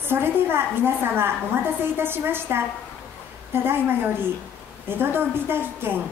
それでは皆様お待たせいたしました。ただいまより江戸の美大県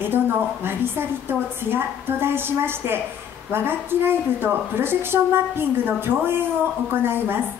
江戸のわびさびと艶と題しまして和楽器ライブとプロジェクションマッピングの共演を行います。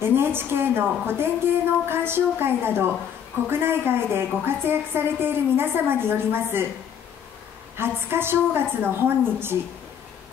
NHK の古典芸能鑑賞会など国内外でご活躍されている皆様によります。20日正月の本日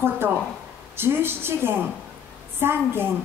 こと十七元三元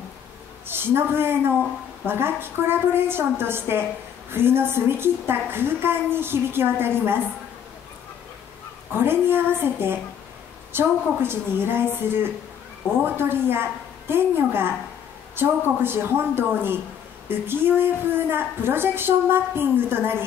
忍笛の和楽器コラボレーションとして冬の澄み切った空間に響き渡ります。これに合わせて彫刻寺に由来する大鳥や天女が彫刻寺本堂に浮世絵風なプロジェクションマッピングとなり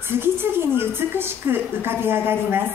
次々に美しく浮かび上がります。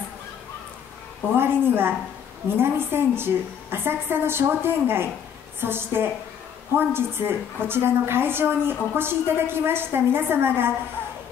終わりには南千住浅草の商店街そして本日こちらの会場にお越しいただきました皆様が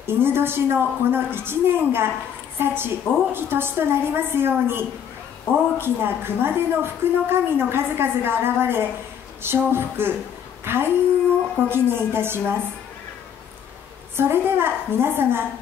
犬年のこの1年が幸大き年となりますように大きな熊手の福の神の数々が現れ笑福開運をご記念いたします。それでは皆様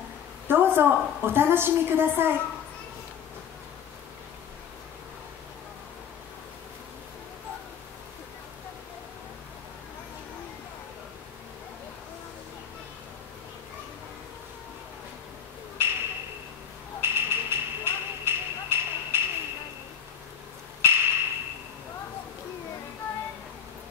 どうぞお楽しみください。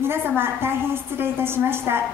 皆様大変失礼いたしました。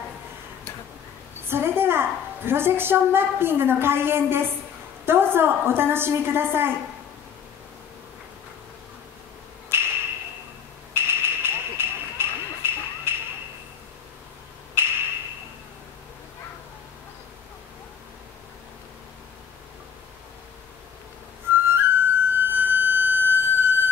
それではプロジェクションマッピングの開演です。どうぞお楽しみください。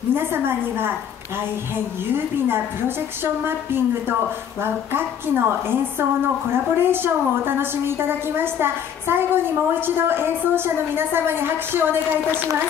皆様には大変優美なプロジェクションマッピングと和楽器の演奏のコラボレーションをお楽しみいただきました。最後にもう一度演奏者の皆様に拍手をお願いいたします。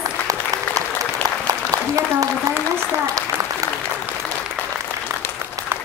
ありがとうございました。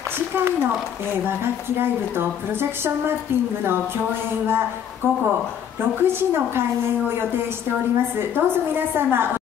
次回の、え、和楽器ライブとプロジェクションマッピングの共演は午後6時の開演を予定しております。どうぞ皆様